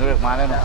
โดนเลือกมาแล้วเนาะ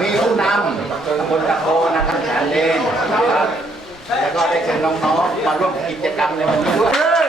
มีผู้นำคนตะโกนนะครับแสนเลนนะครับ แล้วก็ได้เชิญน้องๆมาร่วมกิจกรรมในวันนี้ด้วย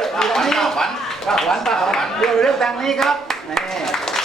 ข้าวหวานข้าวหวานข้าวหวานเรื่องเรื่องดังนี้ครับนี่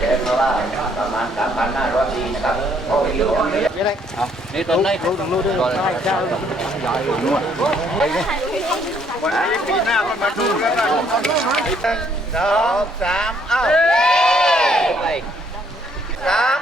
แกเพราะว่าประมาณสามพันห้าร้อยปีนะครับเพราะว่าอยู่ตรงนี้ไม่ได้เอานี่ตรงไหนรู้ตรงรู้ด้วยใช่ใช่ใหญ่นวดไปเลยวันนี้ปีหน้าก็มาดูแล้วนะสองสามเอ้าสาม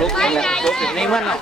ลุกนี่ลุกอย่างนี้มันเนาะ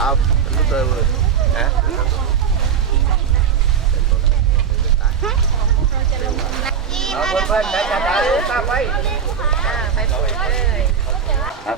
เอาลูกเตยเลยฮะเอาเพื่อนๆไปจัดการตามไป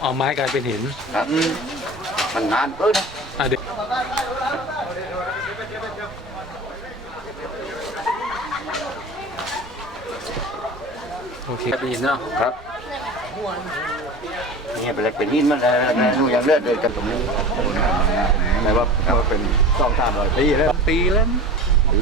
เอาไม้กลายเป็นหินครับมันนานเกินนะอะเดี๋ย โอเคเป็นหินเนาะครับนี่เป็นเล็กเป็นหินมันแล้วนะดูอย่างเลือดเลยกันตรงนี้แต่ว่าว่าเป็นสองสามร้อยปีแล้วปีแล้ว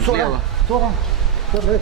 ช่วงช่วงช่วงเลย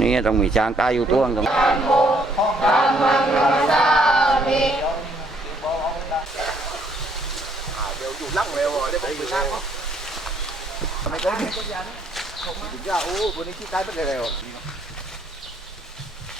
นี่ต้องมีช้างตายอยู่ตัวตรงนี่นี่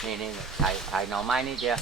ถ่ายถ่ายหน่อไม้นี่เจีย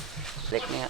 เล็กเนี่ย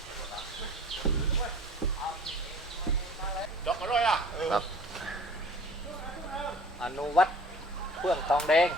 ครับอนุวัตรเพื่องทองแดง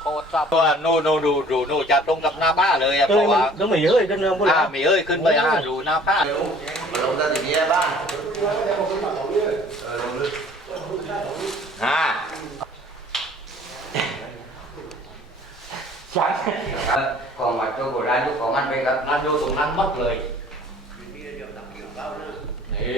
โคตรสับตัวโน่โน่ดูดูโน่จะตรงกับหน้าผ้าเลยอะเพราะว่าต้องไม่เยอะกันเนื้อพวกอ่ามีเอ้ยขึ้นไปอ่าดูหน้าผ้ามาลงได้ถึงนี้บ้าง อ่า còn mà tôi của ra lúc còn anh về gặp นั่นดูตรงนั้นหมัดเลยนี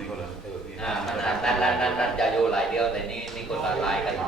่ อ่ามันนั่นนั่นนั่นนั่นนั่นจะอยู่หลายเดียวแต่นี่นี่คนละลายกันล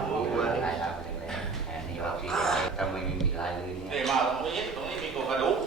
ายลายไปเลยอันนี้เราพี่ทำไมไม่มีลายเลยเนี่ยนี่มาตรงนี้ตรงนี้มีตัวกระดูก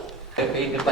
ปีนขึ้นไป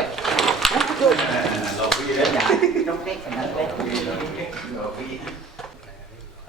น้องเล็กขนาดเล็ก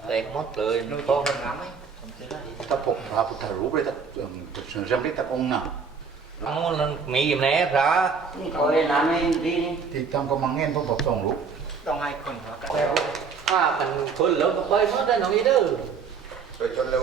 เล็กหมดเลยนู่นก็ถ้าผมพระพุทธรูปเลยถ้าถึงสำเร็จตะองค์น่ะทั้งหมดนั้นมีอยู่แน่พระนี่เขาได้น้ำให้ดีนี่ที่ทำก็มังเงี้ยผมบอกส่งรูป ต้องให้คนเขากันถ้ามันคนแล้วก็ไปหมดได้น้องอีเด้อไปจนเร็ว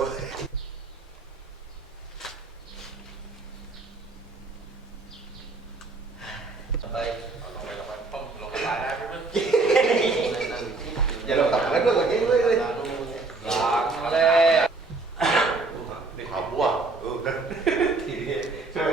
ไปอย่าเราตัดแล้วก็อย่างนี้เลยเลย หลังแล้ว ขาบัวเออใช่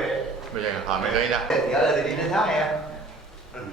ไม่ใช่ถามไม่เคยนะ เดี๋ยวเลยดีนะท่าไง เดือน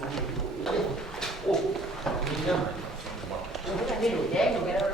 หน้าโรงแรกโรงเนี่ยมันมาตั้งอยู่ อย่างนี้ครับ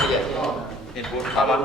bây giờ เห็นพูดข้าวมัน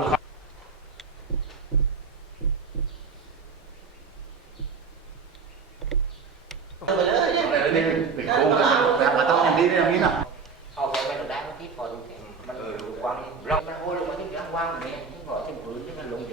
เป็นโค้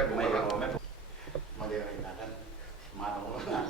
ม่ผมไม่ครัไม่ผมาเรียนอะไรนะท่านมาตรงนั้น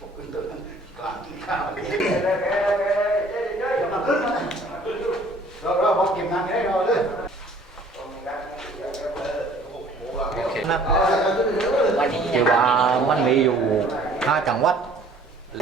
ผมขึ้นเตือนกลางที่ข้าวเลยมาขึ้นมาเราเราพอเก็บงานได้เราเลยคือว่ามันมีอยู่ห้าจังหวัดเ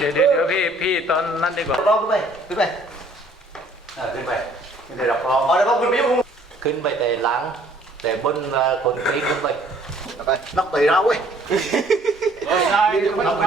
ดี๋ยวเดี๋ยวพี่พี่ตอนนั้นดีกว่าเราขึ้นไปขึ้นไปขึ้นไปไม่ได้รับรองเอาแล้วก็ขึ้นไปยุ่งขึ้นไปแต่หลัง แต่บนเอ่อคนปีนขึ้นไปไปนักเตะเราเว้ยเราไป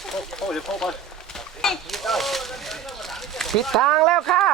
ดิเราไปดิทำเองไอ้ด้วยมาตากล้องเดินได้ดีนะจะตกเจนั่นนะปีนจิมตาลิงมาผิดทางแล้วค่ะ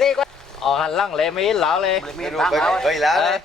นี่ก็อ๋อหันหลังเลยไม่เห็นเหลาเลยไม่รู้เคยเคยแล้วเลย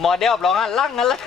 หมอเดียวลองหันหลังกันเลย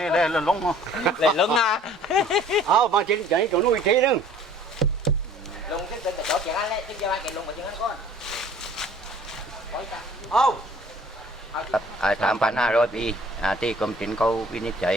นี่เลยลงเลยลงงาเอามาจิ้นใจตัวนู้นอีกทีนึงลงขึ้นเป็นแต่จอดอย่างนั้นแหละขึ้นจะมาเก็บลงมาอย่างนั้นก่อนเอา สามพันห้าร้อยปีที่กรมศิลป์เขาวินิจฉัย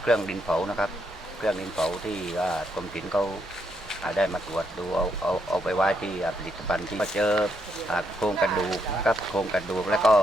เครื่องดินเผานะครับ เครื่องดินเผาที่ว่ากรมศิลป์เขาได้มาตรวจดูเอาเอาเอาไปไว้ที่อ่าผลิตภัณฑ์ที่มาเจออโครงกระดูกครับโครงกระดูกแล้วก็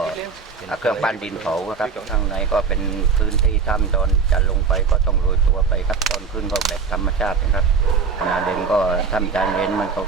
เครื่องปั้นดินเผานะครับข้างในก็เป็นพื้นที่ถ้ำตอนจะลงไปก็ต้องโรยตัวไปครับตอนขึ้นก็แบบธรรมชาตินะครับ ขณะเดินก็ถ้ำจานเลนมันก็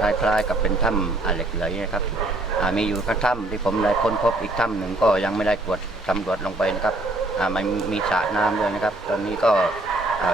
คล้าย ๆ กับเป็นถ้ำอะเหล็กไหลนะครับมีอยู่ข้างถ้ำที่ผมได้ค้นพบอีกถ้ำหนึ่งก็ยังไม่ได้ตรวจสำรวจลงไปนะครับมันมีสระน้ำด้วยนะครับ ตอนนี้ก็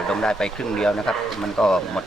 ลงได้ไปครึ่งเดียวนะครับ มันก็หมด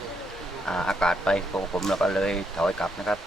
อาอากาศไปพวกผมเราก็เลยถอยกลับนะครับ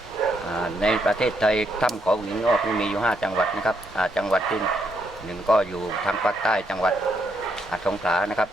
ในประเทศไทยถ้ำเขาหินงอกมีอยู่ 5 จังหวัดนะครับจังหวัดที่หนึ่งก็อยู่ทางภาคใต้จังหวัดสงขลานะครับ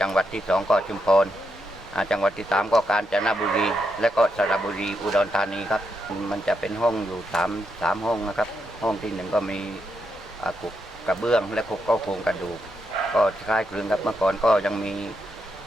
จังหวัดที่สองก็ชุมพร จังหวัดที่สามก็กาญจนบุรี และก็สระบุรีอุดรธานีครับ มันจะเป็นห้องอยู่สามสามห้องนะครับ ห้องที่หนึ่งก็มีกุกกระเบื้อง และกุกก็โครงกระดูก ก็คล้ายคลึงครับเมื่อก่อนก็ยังมี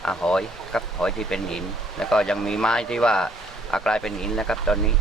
อหอยครับหอยที่เป็นหิน แล้วก็ยังมีไม้ที่ว่าอากลายเป็นหินนะครับ ตอนนี้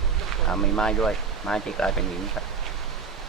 มีไม้ด้วย ไม้ที่กลายเป็นหินครับ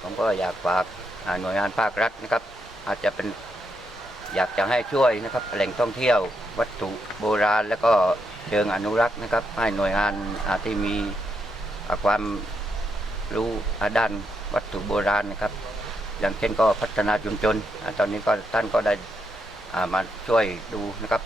ผมก็อยากฝากหน่วยงานภาครัฐนะครับ อาจจะเป็น อยากจะให้ช่วยนะครับแหล่งท่องเที่ยว วัตถุโบราณ แล้วก็เชิงอนุรักษ์นะครับ ให้หน่วยงานที่มีความรู้ด้านวัตถุโบราณนะครับ อย่างเช่นก็พัฒนาชุมชนตอนนี้ก็ท่านก็ได้มาช่วยดูนะครับ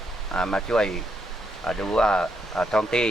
มาช่วยดูว่าท้องที่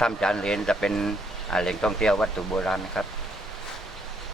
ถ้ำจานเลนจะเป็นแหล่งท่องเที่ยววัตถุโบราณนะครับ